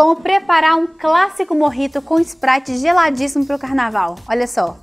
Como preparar um clássico morrito com Sprite geladíssimo para o carnaval. Olha só.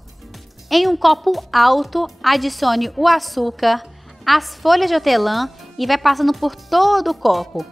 Em um copo alto, adicione o açúcar, as folhas de hortelã e vai passando por todo o copo.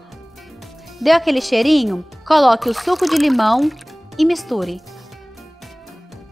Deu aquele cheirinho? Coloque o suco de limão e misture.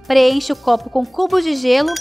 Preencha o copo com cubos de gelo,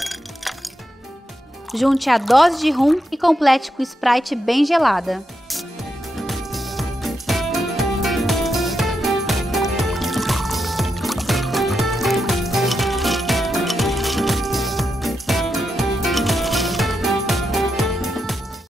junte a dose de rum e complete com Sprite bem gelada.